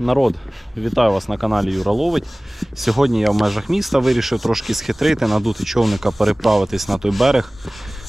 Народ, вітаю вас на каналі Юра Ловить. Сьогодні я в межах міста вирішив трошки схитрити, надути човника, переправитись на той берег,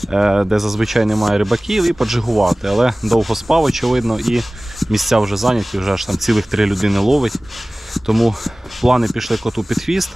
е, де зазвичай немає рибаків, і поджигувати. Але довго спав, очевидно, і місця вже зайняті, вже аж там цілих три людини ловить. Тому плани пішли коту під хвіст.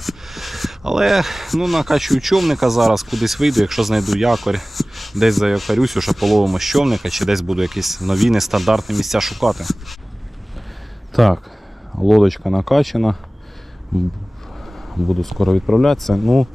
Але ну, накачую човника зараз, кудись вийду, якщо знайду якорь, десь заякорюсь, уже половимо з човника, чи десь буду якісь нові нестандартні місця шукати. Так, лодочка накачана. Буду скоро відправлятися. Ну,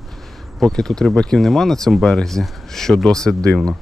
поки тут рибаків нема на цьому березі, що досить дивно.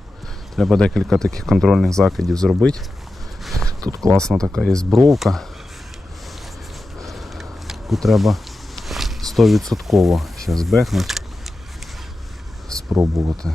Треба декілька таких контрольних закидів зробити. Тут класна така є бровка. Тут треба 100% зараз бехнути. Спробувати.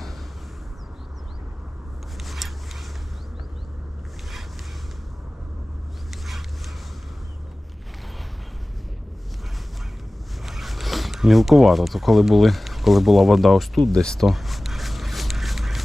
Мілкувато, то коли, були, коли була вода ось тут десь, то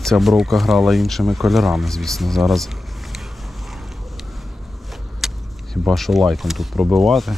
ця бровка грала іншими кольорами, звісно. Зараз хіба що лайком тут пробивати.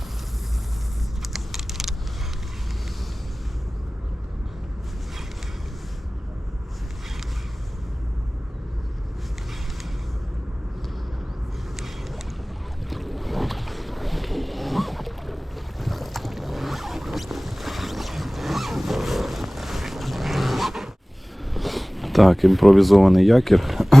Так, імпровізований якір.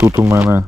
Тут у мене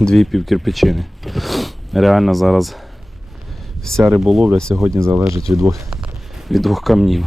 дві півкірпичини. Реально зараз вся риболовля сьогодні залежить від двох, від двох камнів.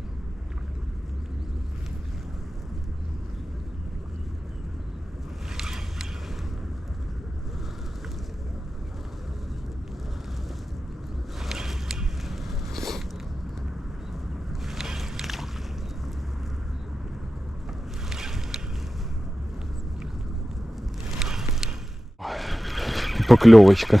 Покльовочка.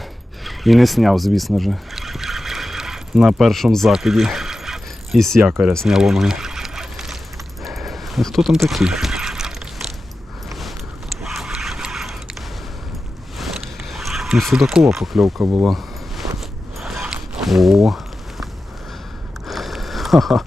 І не сняв, звісно ж. На першому закиді. І з якоря сняло мене. А хто там такий? Ну, судакова покльовка була. О. Ха-ха.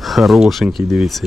Хорошенький, дивіться.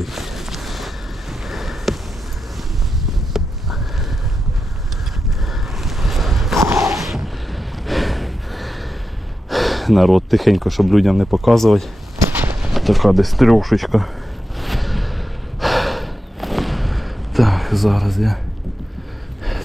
Народ тихенько, щоб людям не показувати. Така десь трьошечка. Так, зараз я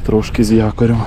трошки з якорем.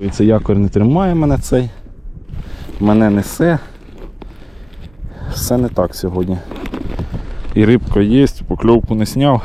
І Це якор не тримає мене цей. Мене несе. Все не так сьогодні. І рибка є, покльовку не сняв.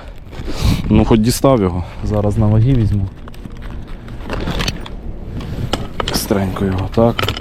Ну хоч дістав його. Зараз на ваги візьму. Стренько його, так.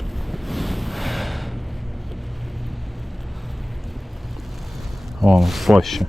О, фаще.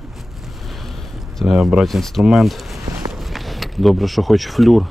Треба брати інструмент. Добре, що хоч флюр.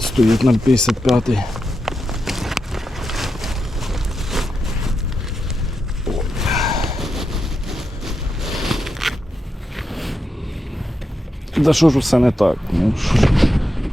Стоїть на 55-й. Да що ж все не так? Ну.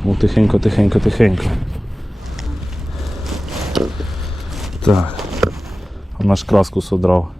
О, тихенько, тихенько, тихенько. Так. Наш краску содрав.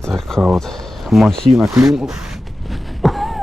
Така от махіна клюнув.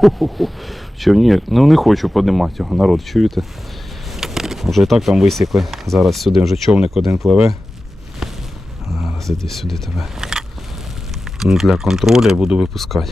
Що ні, ну не хочу подимати його, народ, чуєте? Вже і так там висікли. Зараз сюди вже човник один пливе. Зараз іди сюди тебе. Ну, Для контролю я буду випускати.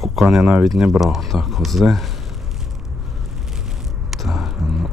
Кукан я навіть не брав. Так, озе.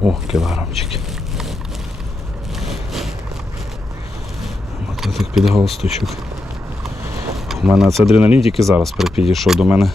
О, кілограмчики. Так під галстучок. У мене це адреналін тільки зараз підійшов до мене.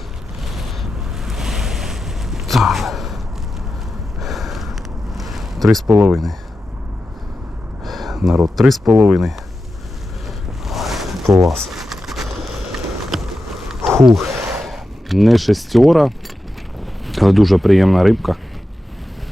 Так. Три з половиною. Народ, три з половиною. Клас. Фух. Не шестьора, але дуже приємна рибка.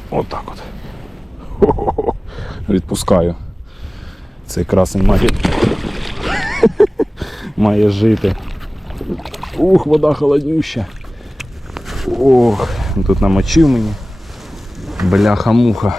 Отак от. Хо-хо-хо. Відпускаю. Цей красень має. має жити. Ух, вода холоднюща. Ох, тут намочив мені. Бляха-муха.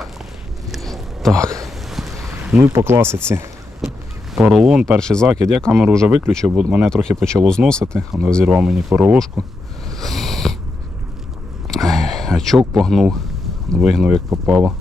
Так. Ну і по класиці. Поролон, перший закид. Я камеру вже виключив, бо мене трохи почало зносити. Воно зірвав мені поролошку. Гачок погнув, вигнув як попало.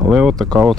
Але от така от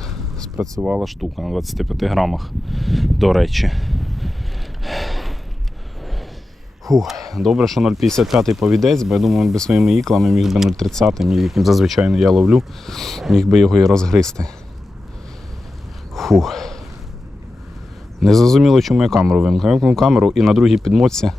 спрацювала штука на 25 грамах, до речі. Фух, добре, що 0,55 повідець, бо я думаю, він би своїми іклами міг би 0,30, яким зазвичай я ловлю, міг би його і розгризти. Фух. Не зрозуміло, чому я камеру вимкнув. Камеру і на другій підмотці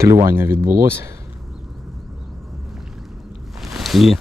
клювання відбулось. І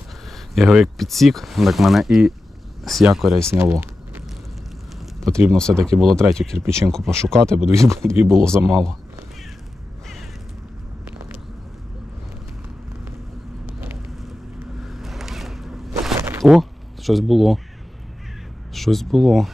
я його як підсік, так мене і з якоря сняло. Потрібно все-таки було третю кирпичинку пошукати, бо дві, дві було замало. О, щось було. Щось було.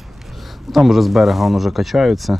Там вже з берега вони вже качаються.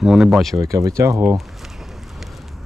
Ну, вони бачили, як я витягував.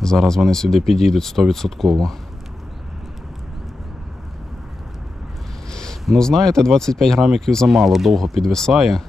Зараз вони сюди підійдуть 100%. Ну, знаєте, 25 грамів замало, довго підвисає.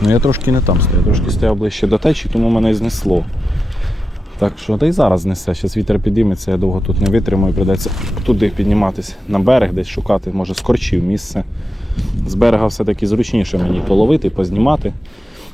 Ну я трошки не там стою, я трошки стояв ближче до течії, тому мене і знесло. Так що, та й зараз знесе. Зараз вітер підійметься, я довго тут не витримаю, придеться туди підніматися на берег, десь шукати, може, скорчів місце. З берега все-таки зручніше мені половити, познімати.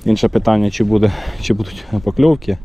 Інше питання, чи, буде, чи будуть покльовки,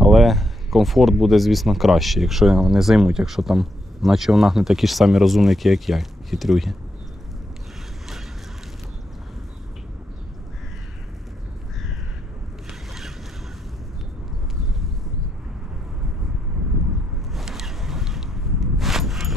але комфорт буде, звісно, краще, якщо вони займуть, якщо там на човнах не такі ж самі розумники, як я, хитрюги.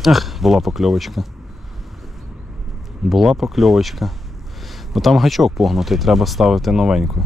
Ах, була покльовочка. Була покльовочка. Ну там гачок погнутий, треба ставити новеньку.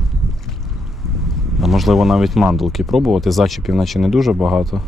Можливо навіть мандулки пробувати, зачіпів наче не дуже багато.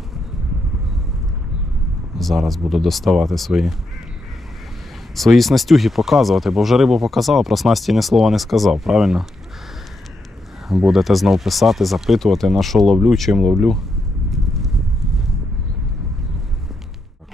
Зараз буду доставати свої. Свої снастюги показувати, бо вже рибу показав, про снасті ні слова не сказав, правильно? Будете знов писати, запитувати, на що ловлю, чим ловлю.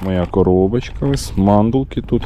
Моя коробочка, ось мандулки тут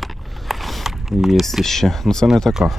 є ще. Ну це не така.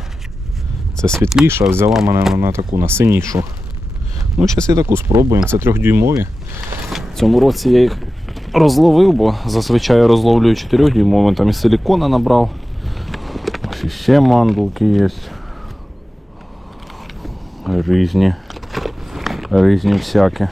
Це світліша, взяла мене на таку, на синішу. Ну, зараз і таку спробуємо. Це трьохдюймові. В цьому році я їх розловив, бо зазвичай я розловлюю 4 дюймові, там і силікона набрав. Ось ще мандулки є. Різні. Різні всякі.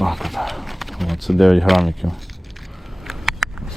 О, Це 9 граміків.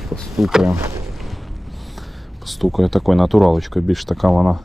Постукаємо. Постукаю такою натуралочкою, більш така вона.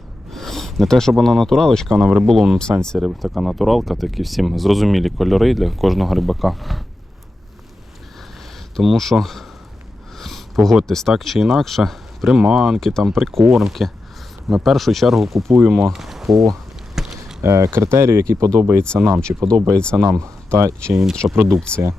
Не те, щоб вона натуралочка, вона в риболовному сенсі така натуралка, такі всім зрозумілі кольори для кожного рибака. Тому що, погодьтесь, так чи інакше, приманки, там, прикормки. Ми в першу чергу купуємо по е, критерію, який подобається нам, чи подобається нам та чи інша продукція.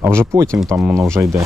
А вже потім там воно вже йде.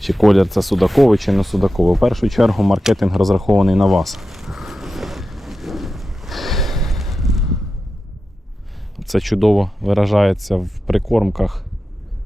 Чи колір це судаковий, чи не судаковий. В першу чергу маркетинг розрахований на вас. Це чудово виражається в прикормках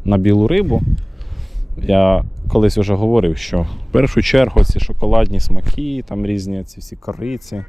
на білу рибу. Я колись вже говорив, що в першу чергу ці шоколадні смаки, там різні ці всі кориці.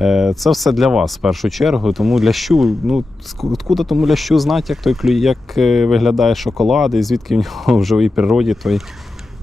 Е, Це все для вас в першу чергу. Тому лящу, ну откуда тому лящу знати, як той як е, виглядає шоколад і звідки в нього в живій природі той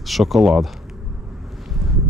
шоколад.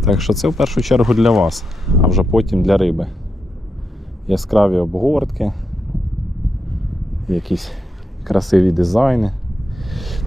Так що це в першу чергу для вас, а вже потім для риби. Яскраві обгортки. Якісь красиві дизайни.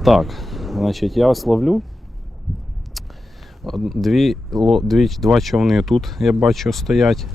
Так, значить, я ось. Дві, дві, два човни тут, я бачу, стоять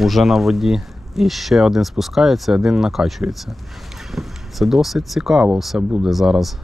уже на воді. І ще один спускається, один накачується. Це досить цікаво все буде зараз.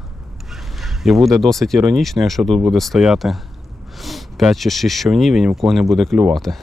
І буде досить іронічно, якщо тут буде стояти 5 чи 6 човнів і ні в кого не буде клювати.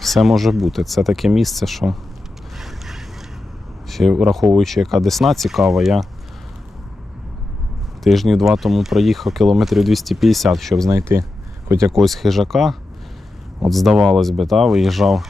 Все може бути. Це таке місце, що враховуючи, яка десна цікава, я тижні два тому проїхав кілометрів 250, щоб знайти хоч якогось хижака. От здавалось би, та, виїжджав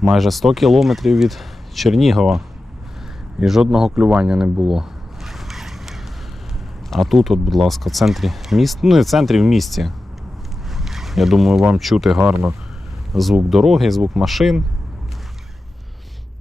майже 100 кілометрів від Чернігова і жодного клювання не було. А тут, от, будь ласка, в центрі міста, ну не в центрі, в місті. Я думаю, вам чути гарно звук дороги, звук машин.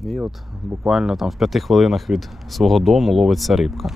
І от буквально там в п'яти хвилинах від свого дому ловиться рибка.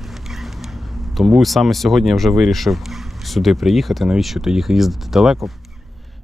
Тому саме сьогодні я вже вирішив сюди приїхати, навіщо то їх їздити далеко,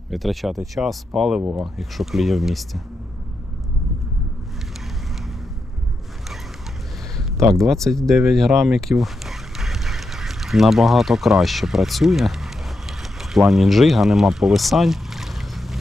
витрачати час, паливо, якщо клює в місті. Так, 29 граміків набагато краще працює. В плані джига нема повисань.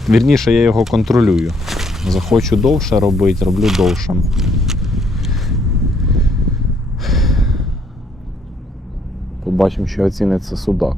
Вірніше, я його контролюю. Захочу довше робити, роблю довшим. Побачимо, що оціниться судак.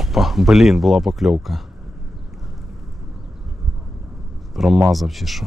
Опа, блін, була покльовка. Промазав чи що.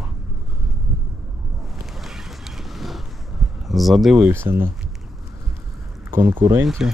Задивився на конкурентів.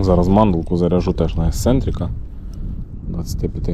Зараз мандулку заряжу теж на ексцентрика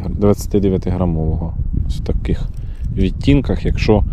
29 грамового. Ось в таких відтінках, якщо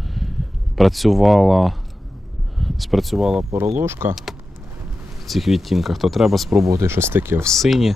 працювала, спрацювала пороложка в цих відтінках, то треба спробувати щось таке в сині,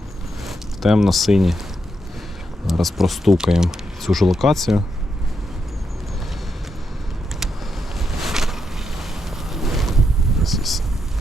в темно-сині. Зараз простукаємо цю ж локацію.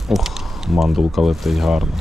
Ох, мандулка летить гарно.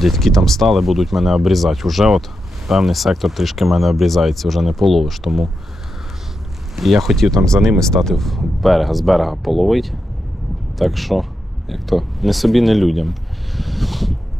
Дядьки там стали, будуть мене обрізати. Уже от певний сектор трішки мене обрізається, вже не половиш. Тому я хотів там за ними стати в берега, з берега половити. Так що, як то, не собі, не людям.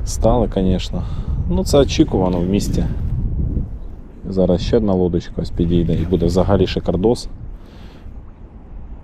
Стали, звісно. Ну, це очікувано в місті. Зараз ще одна лодочка ось підійде і буде взагалі шикардос.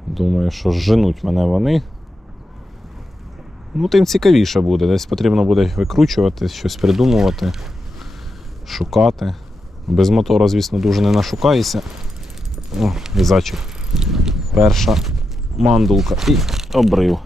Думаю, що женуть мене вони. Ну, тим цікавіше буде. Десь потрібно буде викручувати, щось придумувати, шукати. Без мотора, звісно, дуже не нашукаєшся. О, і зачіп. Перша мандулка і обрив.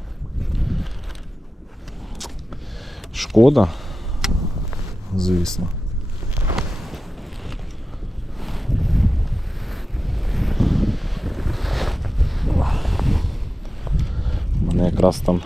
Шкода, звісно. У мене якраз там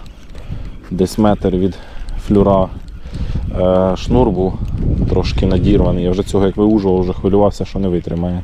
десь метр від флюра е, шнур був трошки надірваний. Я вже цього як виужував, вже хвилювався, що не витримає.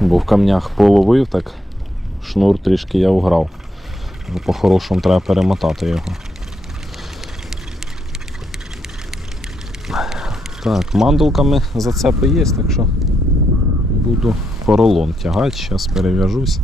Бо в камнях половив, так шнур трішки я уграв. По-хорошому треба перемотати його. Так, мандулками зацепи є, так що буду поролон тягати, зараз перев'яжусь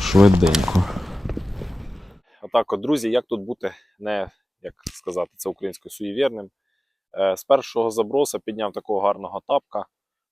швиденько. Отак, от, друзі, як тут бути не, як сказати, це українською суєвірним. Е, З першого заброса підняв такого гарного тапка,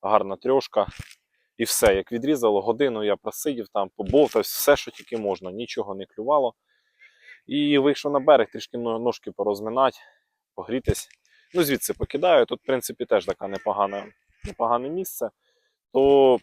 гарна трьошка. І все, як відрізало, годину я просидів там, побовтався, все, що тільки можна, нічого не клювало. І вийшов на берег, трішки ножки порозминати, погрітись. Ну, звідси покидаю. Тут, в принципі, теж таке непогане, непогане місце. То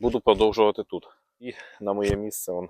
буду продовжувати тут. І на моє місце он.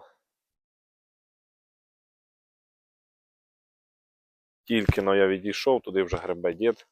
Тільки но я відійшов, туди вже гребе дід.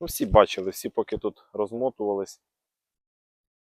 Ну, всі бачили, всі поки тут розмотувались,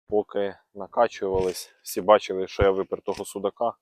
поки накачувались, всі бачили, що я випер того судака.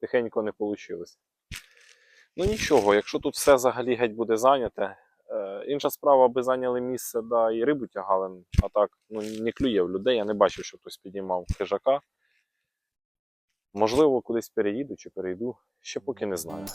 Тихенько не вийшло. Ну нічого, якщо тут все взагалі геть буде зайняте, Е, інша справа, аби зайняли місце, да, і рибу тягали, а так ну, не клює в людей. Я не бачив, що хтось піднімав хижака. Можливо, кудись переїду чи перейду, ще поки не знаю.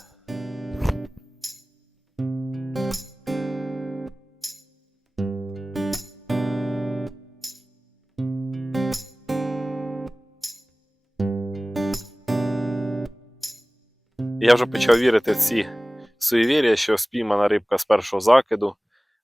Я вже почав вірити в ці суєвір'я, що спіймана рибка з першого закиду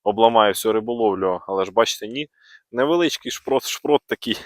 обламає всю риболовлю, але ж бачите, ні. Невеличкий шпрот, шпрот такий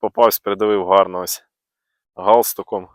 попався, придавив гарно ось галстуком.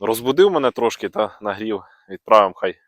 Розбудив мене трошки та нагрів. Відправимо, хай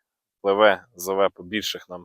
пливе, зове побільших нам.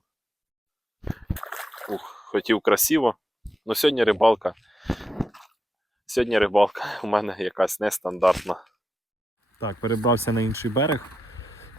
Ух, хотів красиво. Ну сьогодні рибалка. Сьогодні рибалка у мене якась нестандартна. Так, перебрався на інший берег.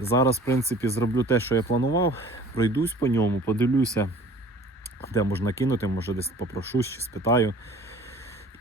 Зараз, в принципі, зроблю те, що я планував. Пройдусь по ньому, подивлюся, де можна кинути, може десь попрошусь чи спитаю.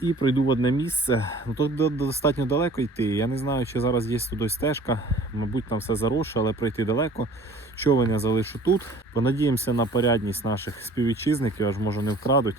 І пройду в одне місце. Ну тут достатньо далеко йти. Я не знаю, чи зараз є туди стежка. Мабуть, там все заросше, але пройти далеко. Човен я залишу тут. Понадіємося на порядність наших співвітчизників, аж може не вкрадуть.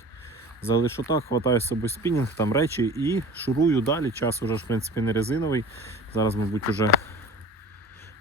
Залишу так, хватаю з собою спінінг, там речі і шурую далі. Час уже в принципі, не резиновий. Зараз, мабуть, уже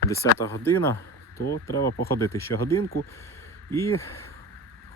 10 година, то треба походити ще годинку і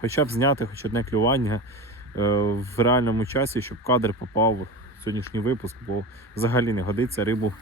хоча б зняти хоч одне клювання е, в реальному часі, щоб кадр попав в сьогоднішній випуск, бо взагалі не годиться рибу,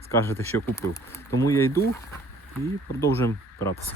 скажете, що купив. Тому я йду і продовжуємо гратися.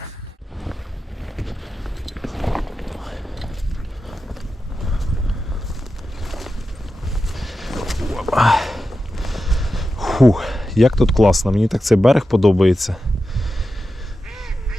Фух, як тут класно, мені так цей берег подобається.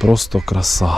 Просто краса.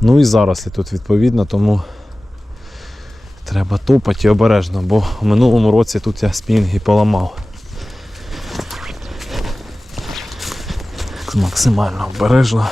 Ну і зараз тут відповідно, тому треба топати обережно, бо в минулому році тут я спінги поламав. Максимально обережно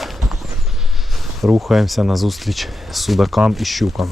рухаємося назустріч судакам і щукам.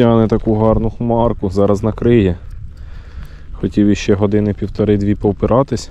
Тягне таку гарну хмарку, зараз накриє. Хотів іще години півтори-дві повпиратись.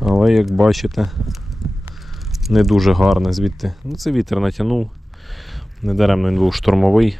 Але як бачите, не дуже гарне звідти. Ну це вітер натягнув. Недаремно він був штурмовий.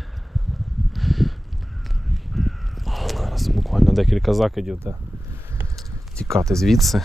Зараз буквально декілька закидів та тікати звідси.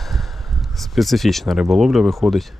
Специфічна риболовля виходить.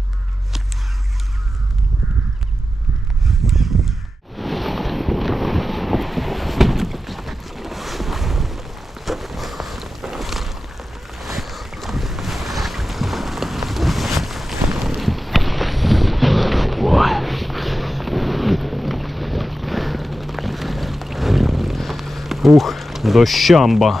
Ух, дощамба.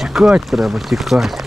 Тікать треба, тікать.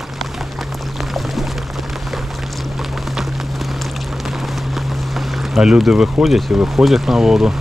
А люди виходять і виходять на воду.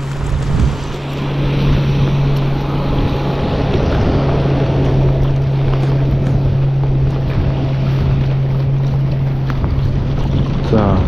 Так.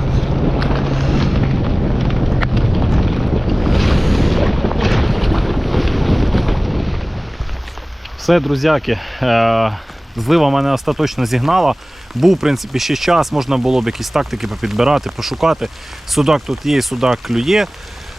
Все, друзяки, е, злива мене остаточно зігнала. Був, в принципі, ще час, можна було б якісь тактики попідбирати, пошукати. Судак тут є, судак клює.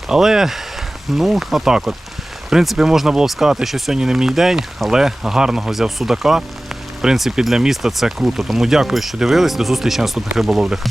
Але, ну, отак от. В принципі, можна було б сказати, що сьогодні не мій день, але гарного взяв судака. В принципі, для міста це круто. Тому дякую, що дивились. До зустрічі на наступних риболовлях.